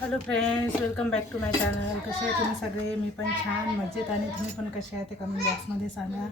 Hello friends welcome back to my channel कसे आहे तुम्ही सगळे? मी पण छान मजेत. आणि तुम्ही पण कसे आहे ते कमेंट बॉक्समध्ये सांगा.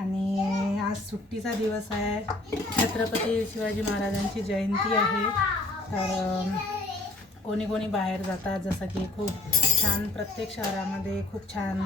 आणि आज सुट्टीचा दिवस आहे. छत्रपती शिवाजी महाराजांची जयंती आहे. तर कोणी कोणी बाहेर जातात. जसं की खूप छान प्रत्येक शहरामध्ये खूप छान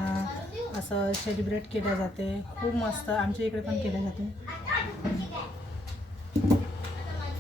असं सेलिब्रेट केलं जाते. खूप मस्त. आमच्या इकडे पण केलं जाते.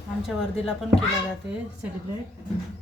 आमच्या वर्धेला पण केलं जाते सेलिब्रेट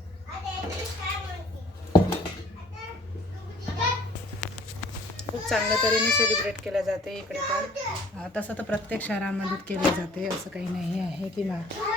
खूप चांगल्या तऱ्हेने सेलिब्रेट केलं जाते इकडे पण. तसं तर प्रत्येक शहरामध्ये केले जाते असं काही नाही आहे की ना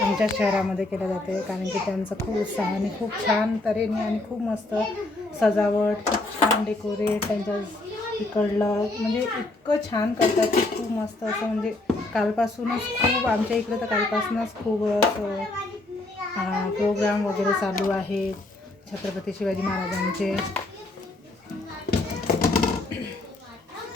आमच्याच शहरामध्ये केलं जाते कारण की त्यांचं खूप उत्साहाने खूप छान तऱ्हेने आणि खूप मस्त सजावट खूप छान डेकोरेट त्यांच्या इकडलं म्हणजे इतकं छान करतात की खूप मस्त असं म्हणजे कालपासूनच खूप आमच्या इकडे तर कालपासूनच खूप असं प्रोग्राम वगैरे चालू आहे छत्रपती शिवाजी महाराजांचे.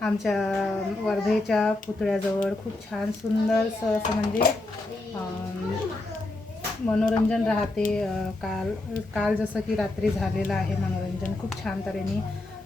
आमच्या वर्धेच्या पुतळ्याजवळ खूप छान सुंदरसं असं म्हणजे मनोरंजन राहते. काल काल जसं की रात्री झालेलं आहे मनोरंजन खूप छान तऱ्हेने.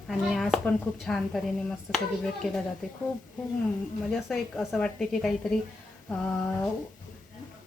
आणि आज पण खूप छान तऱ्हेने मस्त सेलिब्रेट केलं जाते. खूप खूप म्हणजे असं एक असं वाटते की काहीतरी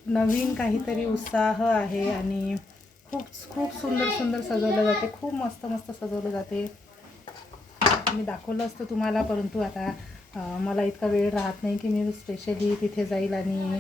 नवीन काहीतरी उत्साह आहे. आणि खूप खूप सुंदर सुंदर सजवलं जाते. खूप मस्त मस्त सजवलं जाते. मी दाखवलं असतं तुम्हाला परंतु आता मला इतका वेळ राहत नाही की मी स्पेशली तिथे जाईल आणि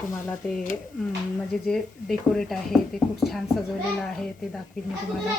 तुम्हाला ते म्हणजे जे डेकोरेट आहे ते खूप छान सजवलेलं आहे ते दाखवीन मी तुम्हाला.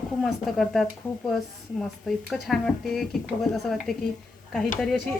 खूप मस्त करतात खूपच मस्त. इतकं छान वाटते की खूपच असं वाटते की काहीतरी अशी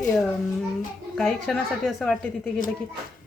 काही क्षणासाठी असं वाटते तिथे गेलं की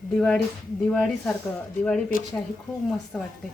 दिवाळी दिवाळीसारखं दिवाळीपेक्षाही खूप मस्त वाटते.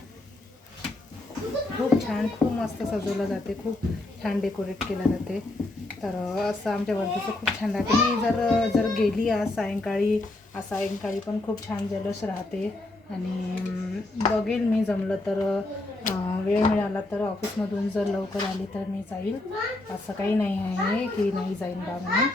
खूप छान खूप मस्त सजवलं जाते खूप छान डेकोरेट केलं जाते. तर असं आमच्या वर्धेचं खूप छान राहते. मी जर जर गेली आज सायंकाळी आज सायंकाळी पण खूप छान जल्लोष राहते. आणि बघेल मी जमलं तर वेळ मिळाला तर ऑफिसमधून जर लवकर आली तर मी जाईल असं काही नाही आहे की नाही जाईन बा म्हणून.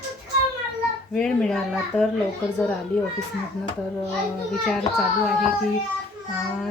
वेळ मिळाला तर लवकर जर आली ऑफिसमधनं तर विचार चालू आहे की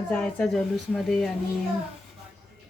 जायचं जलूसमध्ये आणि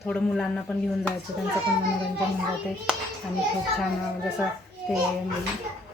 थोडं मुलांना पण घेऊन जायचं त्यांचं पण मनोरंजन होऊन जाते. आणि खूप छान म्हणजे जसं ते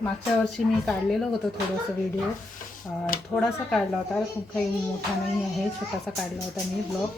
मागच्या वर्षी मी काढलेलं होतं थोडंसं व्हिडिओ थोडासा काढला होता खूप काही मोठा नाही आहे छोटासा काढला होता मी ब्लॉग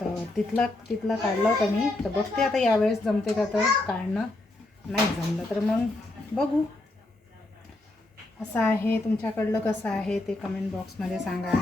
तर तिथला तिथला काढला होता मी. तर बघते आता यावेळेस जमते का तर काढणं. नाही जमलं तर मग बघू. असं आहे तुमच्याकडलं कसं आहे ते कमेंट बॉक्समध्ये सांगा.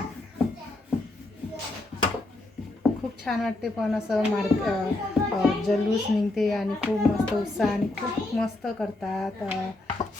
छान वाटते पण असं मार्क अ, जल्लोष निघते आणि खूप मस्त उत्साह आणि खूप मस्त करतात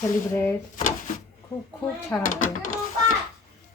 सेलिब्रेट खूप खूप छान वाटते.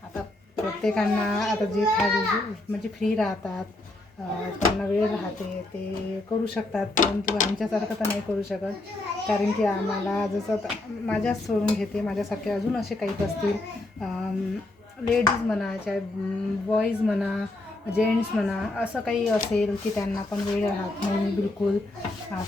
आता प्रत्येकांना आता जे खाली म्हणजे फ्री राहतात त्यांना वेळ राहते ते करू शकतात परंतु आमच्यासारखं तर नाही करू शकत. कारण की आम्हाला जसं माझ्याच सोडून घेते माझ्यासारखे अजून असे काही असतील. लेडीज म्हणा चाहे बॉईज म्हणा जेंट्स म्हणा असं काही असेल की त्यांना पण वेळ राहत नाही बिलकुल.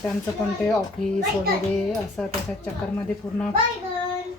त्यांचं पण ते ऑफिस वगैरे असं त्याच्या चक्करमध्ये पूर्ण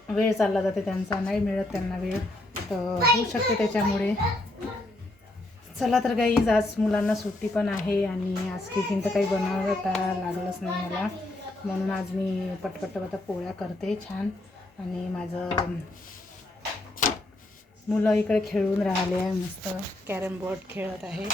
वेळ चालला जाते त्यांचा नाही मिळत त्यांना वेळ. तर होऊ शकते त्याच्यामुळे. चला तर काही आज मुलांना सुट्टी पण आहे आणि आज टिफिन तर काही बनवता लागलंच नाही मला. म्हणून आज मी पटपट आता पोळ्या करते छान. आणि माझं मुलं इकडे खेळून राहिले आहे मस्त कॅरम बोर्ड खेळत आहे.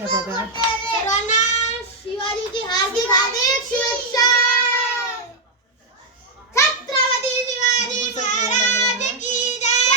बघा सर्वांना शिवाजीची हार्दिक हार्दिक शुभेच्छा छत्रपती शिवाजी महाराज की जय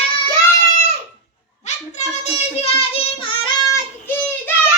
छत्रपती शिवाजी महाराज की जय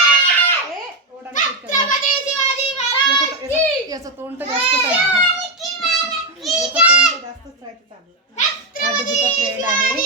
ए, ओरडा नको करू. छत्रपती शिवाजी महाराज याचं- याचं- याचं तोंड तर जास्तच आहे याचं तोंड तर जास्तच आहे ते चालू हा डुगूचा फ्रेंड आहे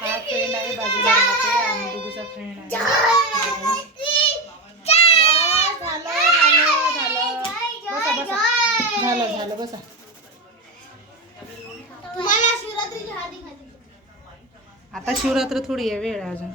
हा फ्रेंड आहे बाजूला राहते आणि डुगूचा फ्रेंड आहे झालं झालं झालं बसा बसा झालं झालं बसा तुम्हाला शिवरात्रीची हार्दिक हार्दिक आता शिवरात्र थोडी आहे वेळ आहे अजून.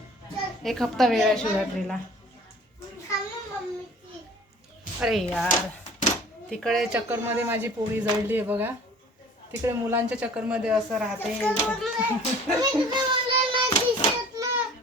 एक हप्ता वेळ आहे शिवरात्रीला. अरे यार तिकडे चक्करमध्ये माझी पोळी जळली आहे बघा. तिकडे मुलांच्या चक्करमध्ये असं राहते.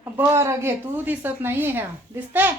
बरं घे. तू दिसत नाही ह्या. दिसतंय?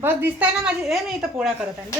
बस दिसतंय ना माझी? ए मी इथं पोळ्या करत आहे.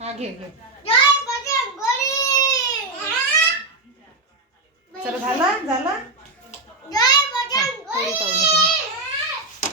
हा घे घे. चला झालं? झालं? पोळी पाहून येते मी.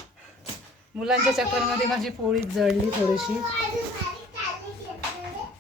मुलांच्या चक्करमध्ये माझी पोळी जळली थोडीशी.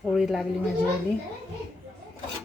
पोळी लागली माझी आली.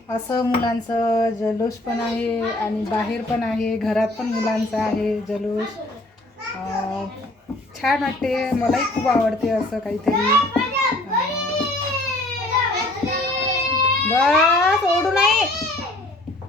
असं मुलांचं जल्लोष पण आहे आणि बाहेर पण आहे. घरात पण मुलांचं आहे जल्लोष. अं, छान वाटते. मलाही खूप आवडते असं काहीतरी. बस ओढू नाही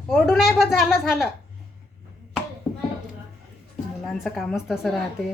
ओढू नाही बस झालं झालं. मुलांचं कामच तसं राहते.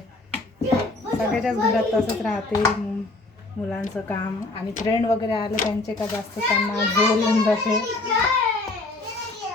सगळ्याच्याच घरात तसंच राहते. मुलांचं काम आणि फ्रेंड वगैरे आलं त्यांचे का जास्त त्यांना जोर येऊन जाते.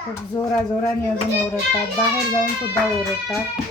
खूप जोरा जोराने अजून ओरडतात. बाहेर जाऊन सुद्धा ओरडतात.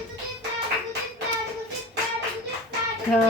तर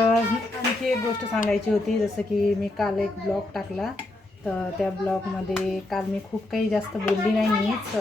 आणखी एक गोष्ट सांगायची होती जसं की मी काल एक ब्लॉग टाकला. तर त्या ब्लॉगमध्ये काल मी खूप काही जास्त बोलली नाही मीच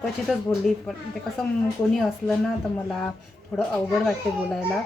क्वचितच बोलली पण ते कसं कोणी असलं ना तर मला थोडं अवघड वाटते बोलायला.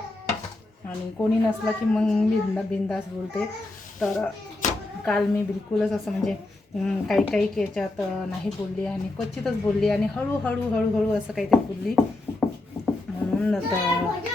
आणि कोणी नसलं की मग मी बिंदा बिंदास बोलते. तर काल मी बिलकुलच असं म्हणजे काही काही याच्यात नाही बोलली आणि क्वचितच बोलली आणि हळूहळू हळूहळू असं काहीतरी बोलली. म्हणून तर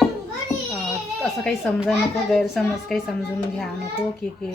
असं काही समजा नको गैरसमज काही समजून घ्या नको की की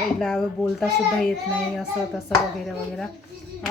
हिला बोलता सुद्धा येत नाही असं तसं वगैरे वगैरे.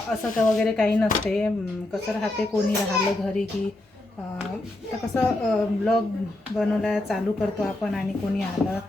असं का वगैरे काही नसते. कसं राहते कोणी राहिलं घरी की तर कसं ब्लॉग बनवला चालू करतो आपण आणि कोणी आलं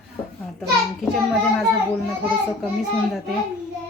तर किचनमध्ये माझं बोलणं थोडंसं कमीच होऊन जाते.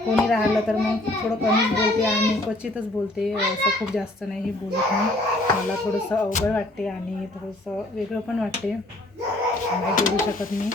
कोणी राहिलं तर मग थोडं कमीच बोलते आणि क्वचितच बोलते. असं खूप जास्त नाही बोलत नाही मला थोडंसं अवघड वाटते आणि थोडंसं वेगळं पण वाटते. नाही बोलू शकत मी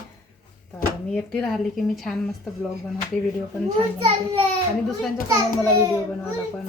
तर मी एकटी राहिली की मी छान मस्त ब्लॉग बनवते व्हिडिओ पण छान बनवते. आणि दुसऱ्यांच्या समोर मला व्हिडिओ बनवायला पण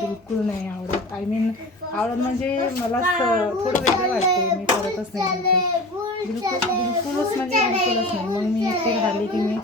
बिलकुल नाही आवडत. आय मीन आवडत म्हणजे मला थोडं वेगळं वाटते मी करतच नाही बिलकुल बिलकुल बिलकुलच म्हणजे बिलकुलच नाही. मग मी एकटी राहिली की मी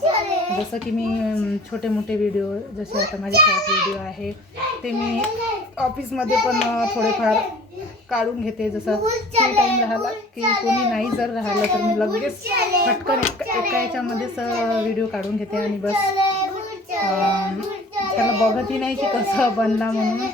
जसं की मी छोटे मोठे व्हिडिओ जसे आता माझे शॉर्ट व्हिडिओ आहे ते मी ऑफिसमध्ये पण थोडेफार काढून घेते. जसं फ्री टाईम राहिला की कोणी नाही जर राहिलं तर मी लगेच पटकन एका याच्यामध्येच व्हिडिओ काढून घेते आणि बस. त्याला बघतही नाही की कसं बनला म्हणून.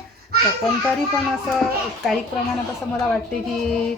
पण तरी पण असं काही प्रमाणात असं मला वाटते की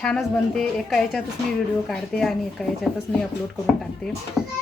छानच बनते. एका याच्यातच मी व्हिडिओ काढते आणि एका याच्यातच मी अपलोड करून टाकते.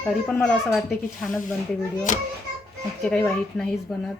तरी पण मला असं वाटते की छानच बनते व्हिडिओ इतके काही वाईट नाहीच बनत.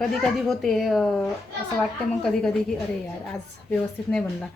कधी कधी होते असं वाटते मग कधी कधी की अरे यार आज व्यवस्थित नाही बनला.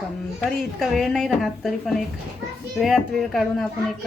पण तरी इतका वेळ नाही राहत तरी पण एक वेळात वेळ काढून आपण एक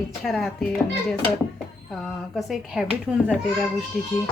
इच्छा राहते. म्हणजे असं कसं एक हॅबिट होऊन जाते त्या गोष्टीची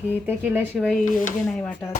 की ते केल्याशिवाय योग्य नाही वाटत.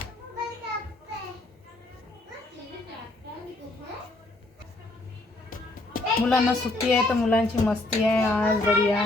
मुलांना सुट्टी आहे तर मुलांची मस्ती आहे. आज बढिया.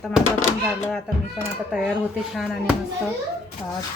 आता माझं पण झालं आता मी पण आता तयार होते छान आणि मस्त.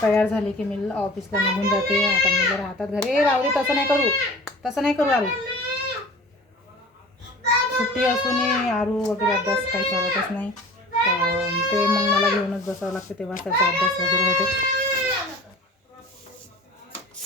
तयार झाली की मी ऑफिसला निघून जाते. आता मुलं राहतात घरी ए रावरी तसं नाही करू. तसं नाही करू आरू सुट्टी असूनही आरू वगैरे अभ्यास काही करतच नाही. ते मग मला घेऊनच बसावं लागतं तेव्हा त्याचा अभ्यास वगैरे होते.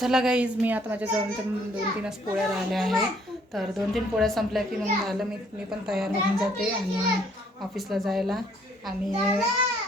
चला गाईज मी आता माझ्या जाऊन दोन तीनच पोळ्या राहिल्या आहे तर दोन तीन पोळ्या संपल्या की मग झालं मी मी पण तयार होऊन जाते आणि ऑफिसला जायला. आणि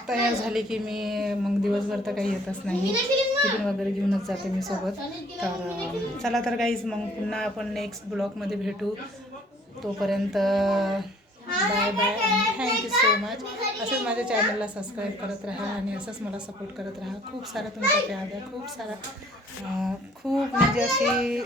तयार झाली की मी मग दिवसभर तर काही येतच नाही. टिफिन वगैरे घेऊनच जाते मी सोबत. तर चला तर गाईज मग पुन्हा आपण नेक्स्ट ब्लॉगमध्ये भेटू. तोपर्यंत बाय बाय सो मच असंच माझ्या चॅनलला सबस्क्राईब करत राहा आणि असंच मला सपोर्ट करत राहा. खूप सारा तुमचा प्यार द्या खूप सारा खूप म्हणजे अशी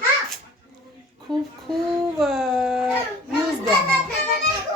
खूप खूप व्ह्यूज द्या.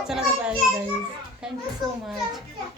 चला तर bye guys thank you so much